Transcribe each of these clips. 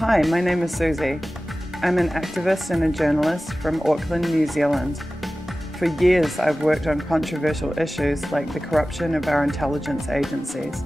Hi, my name is Suzie. I'm an activist and a journalist from Auckland, New Zealand. For years, I've worked on controversial issues like the corruption of our intelligence agencies.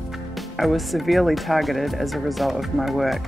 I was severely targeted as a result of my work.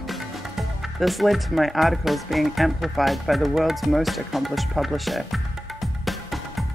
This led to my articles being amplified by the world's most accomplished publisher.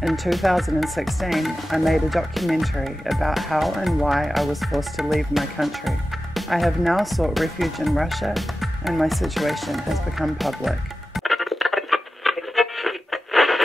In 2016, I made a documentary about how and why I was forced to leave my country. I have now sought refuge in Russia and my situation has become public.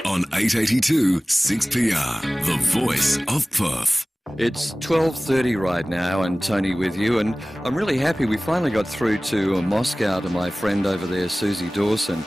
On 882 6PR, the voice of Perth. It's 12:30 right now and Tony with you and I'm really happy we finally got through to Moscow to my friend over there Suzie Dawson.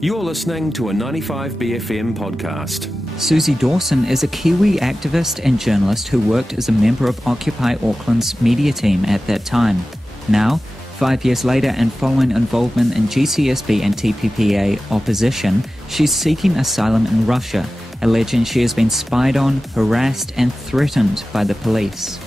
You're listening to a 95BFM podcast. Suzie Dawson is a Kiwi activist and journalist who worked as a member of Occupy Auckland's media team at that time. Now, Five years later, and following involvement in GCSB and TPPA opposition, she's seeking asylum in Russia, alleging she has been spied on, harassed, and threatened by the police.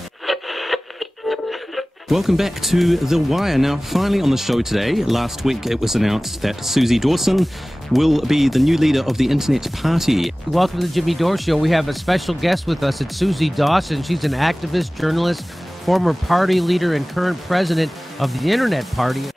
Welcome back to The Wire. Now, finally on the show today, last week it was announced that Suzie Dawson will be the new leader of the Internet Party. Welcome to the Jimmy Dore Show. We have a special guest with us. It's Suzie Dawson. She's an activist, journalist, former party leader and current president of the Internet Party.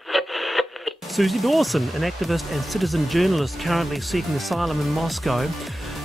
Suzie Dawson, an activist and citizen journalist currently seeking asylum in Moscow.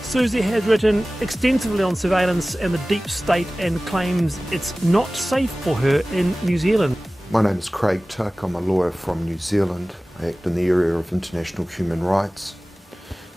Suzie has written extensively on surveillance and the deep state and claims it's not safe for her in New Zealand. My name is Craig Tuck. I'm a lawyer from New Zealand. I act in the area of international human rights.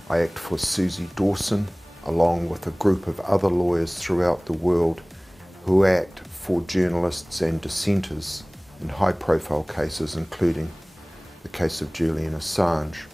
I act for Suzie Dawson, along with a group of other lawyers throughout the world who act for journalists and dissenters in high profile cases, including the case of Julian Assange.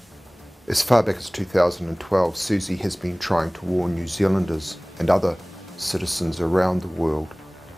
As far back as 2012, Suzie has been trying to warn New Zealanders and other citizens around the world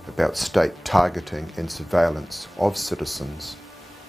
about state targeting and surveillance of citizens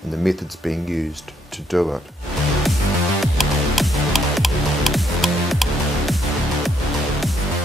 and the methods being used to do it.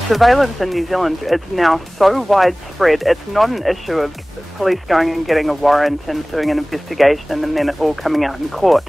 Surveillance in New Zealand is now so widespread, it's not an issue of police going and getting a warrant and doing an investigation and then it all coming out in court.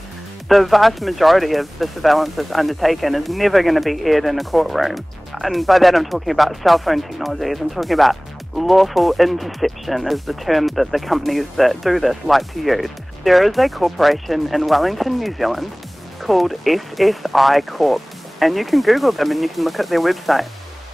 The vast majority of the surveillance that's undertaken is never going to be aired in a courtroom. And by that I'm talking about cell phone technologies, I'm talking about lawful interception is the term that the companies that do this like to use. There is a corporation in Wellington, New Zealand called SSI Corp. And you can Google them and you can look at their website.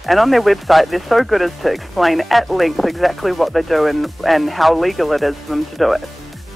And on their website, they're so good as to explain at length exactly what they do and, and how legal it is for them to do it.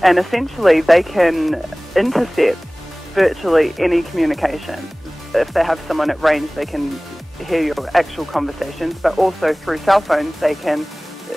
And essentially, they can intercept virtually any communication. If they have someone at range, they can hear your actual conversations, but also through cell phones, they can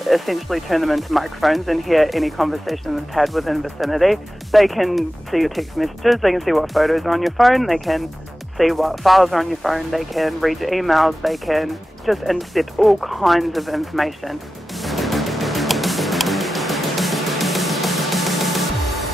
essentially turn them into microphones and hear any conversation that's had within vicinity. They can see your text messages, they can see what photos are on your phone, they can see what files are on your phone, they can read your emails, they can just intercept all kinds of information.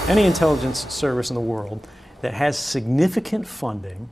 Any intelligence service in the world that has significant funding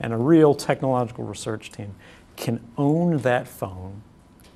and a real technological research team can own that phone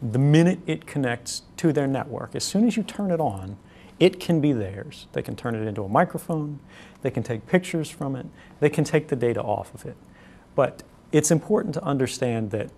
the minute it connects to their network. As soon as you turn it on, it can be theirs. They can turn it into a microphone, they can take pictures from it, they can take the data off of it. But it's important to understand that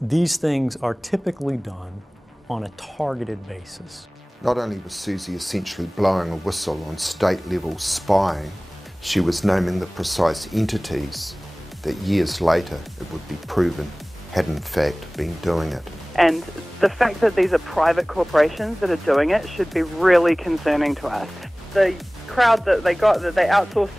these things are typically done on a targeted basis. Not only was Suzie essentially blowing a whistle on state level spying, she was naming the precise entities that years later it would be proven had in fact been doing it. And the fact that these are private corporations that are doing it should be really concerning to us. The crowd that they got, that they outsourced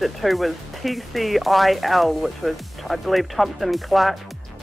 it to, was TCIL, which was, I believe, Thompson and Clark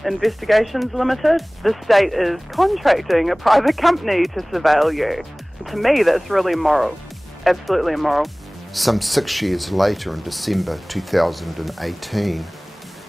Investigations Limited. The state is contracting a private company to surveil you. To me, that's really immoral. Absolutely immoral. Some six years later, in December 2018,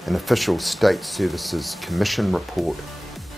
an official State Services Commission report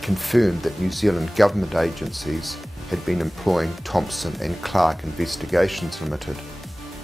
confirmed that New Zealand government agencies had been employing Thompson and Clark Investigations Limited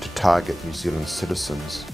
to target New Zealand citizens.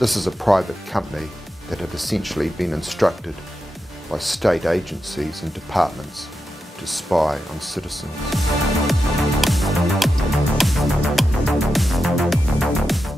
This is a private company that had essentially been instructed by state agencies and departments to spy on citizens.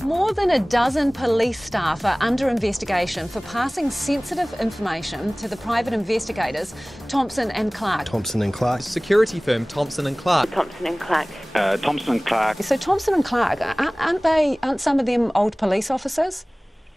More than a dozen police staff are under investigation for passing sensitive information to the private investigators Thompson and Clark. Thompson and Clark. Security firm Thompson and Clark. Thompson and Clark. Uh, Thompson and Clark. So Thompson and Clark, aren't they? Aren't some of them old police officers?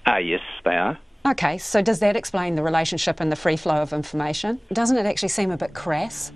Ah, uh, yes, they are. Okay, so does that explain the relationship and the free flow of information? Doesn't it actually seem a bit crass?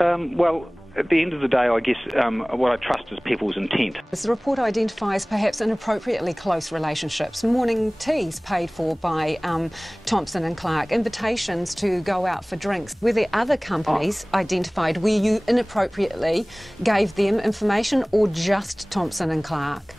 Um, well, at the end of the day, I guess um, what I trust is people's intent. The report identifies perhaps inappropriately close relationships, morning teas paid for by um, Thompson and Clark, invitations to go out for drinks. Were there other companies oh. identified where you inappropriately gave them information or just Thompson and Clark?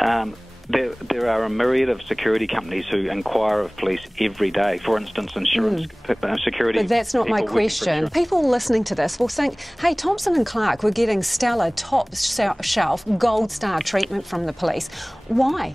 Um, there, there are a myriad of security companies who inquire of police every day. For instance, insurance mm. security. But that's not my question. People listening to this will think, hey, Thompson and Clark were getting stellar, top shelf, gold star treatment from the police. Why?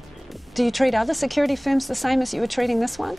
Do you treat other security firms the same as you were treating this one?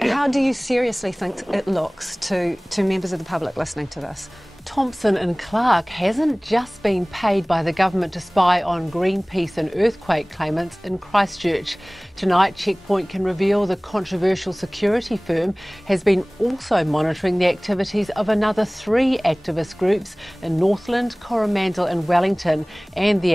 Yeah. How do you seriously think it looks to, to members of the public listening to this? Thompson and Clark hasn't just been paid by the government to spy on Greenpeace and earthquake claimants in Christchurch. Tonight, Checkpoint can reveal the controversial security firm has been also monitoring the activities of another three activist groups in Northland, Coromandel, and Wellington, and the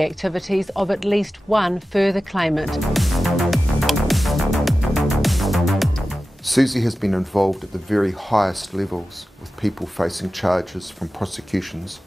activities of at least one further claimant. Suzie has been involved at the very highest levels with people facing charges from prosecutions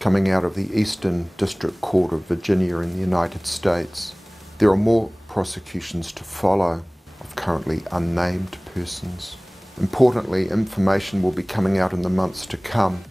coming out of the Eastern District Court of Virginia in the United States. There are more prosecutions to follow of currently unnamed persons. Importantly, information will be coming out in the months to come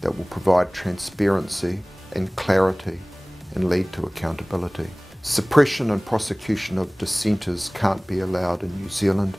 that will provide transparency and clarity and lead to accountability. Suppression and prosecution of dissenters can't be allowed in New Zealand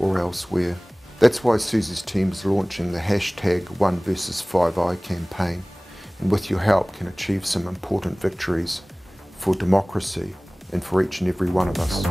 or elsewhere. That's why Suzie's team is launching the hashtag One versus 5i campaign and with your help can achieve some important victories for democracy and for each and every one of us.